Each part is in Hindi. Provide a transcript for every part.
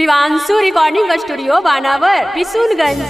शिवांशु रिकॉर्डिंग स्टूडियो बानावर बिशुनगंज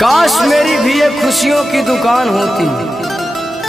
काश मेरी भी ये खुशियों की दुकान होती।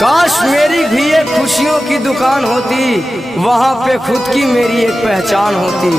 काश मेरी भी ये खुशियों की दुकान होती। वहाँ पे खुद की मेरी एक पहचान होती।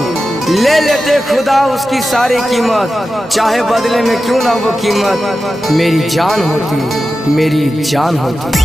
ले लेते खुदा उसकी सारी कीमत। चाहे बदले में क्यों ना वो कीमत। मेरी जान होती मेरी जान होती।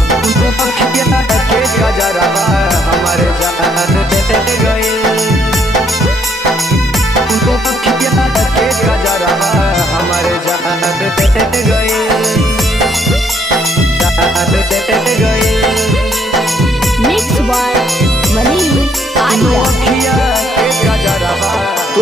हमारे जान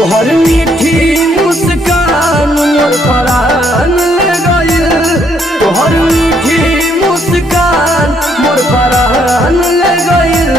तोहर मीठी मुस्कान मोर परान ले गइल। तोहर मीठी मुस्कान मोर परान ले गइल।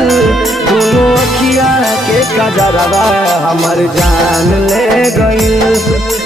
दोनों अखिया के कजरवा हमर जान ले गइल।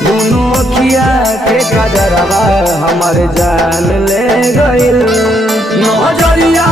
दोनों अखिया के कजरवा हमर जान ले गइल। नज़रिया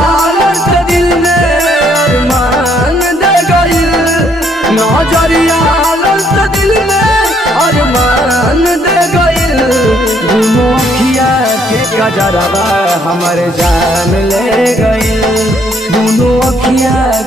अरमान दे गइल दोनों के कजरवा हमर जान ले गइल दोनों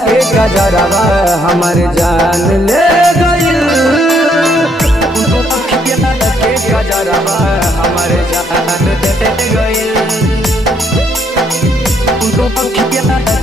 के कजरवा हमर जान ले अखिया के हमर जान अखिया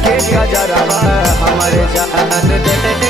के हमर जान ले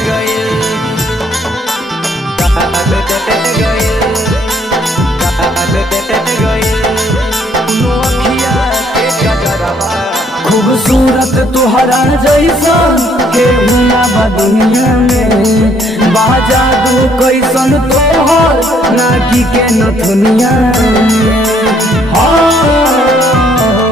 तुहरा जैसन के बा दुनिया में। बाजा दू कैसन तोहर नाकी के नथुनिया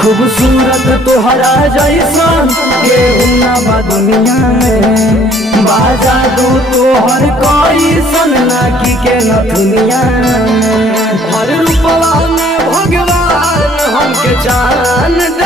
खूबसूरत तोहरा जैसन के बा दुनिया में। बाजा दू तोहर कैसन नाकी के नथुनिया हर रूपवा में भगवान हमके जान दे।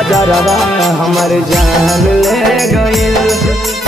के कजरवा हमर जान ले गइल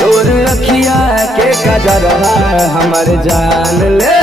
तोर अखिया के कजरवा हमर जान ले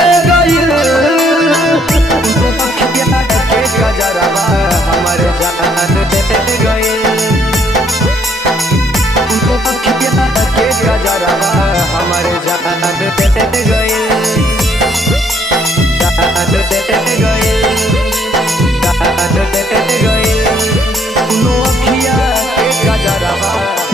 के कजरवा हमर जान ले गइल के गजरवा हमारे जान दे गइल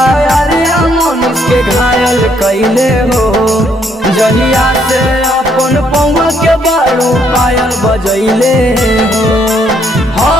दिलवा यारे मन के घायल कइले हो। जहिया से अपन पौवा के बाड़ू पायल बजैले हो।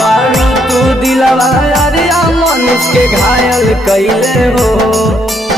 बाड़ू तू दिलवा अरे के घायल कैले हो।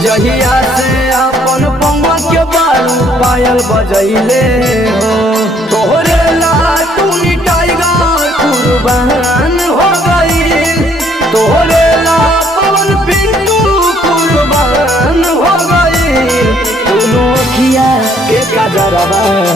जहिया से अपन पौवा के बारू पायल बजैले हो।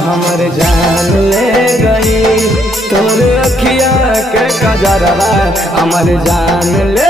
हमर जान ले गई। तोर अखिया के कजरवा हमर जान ले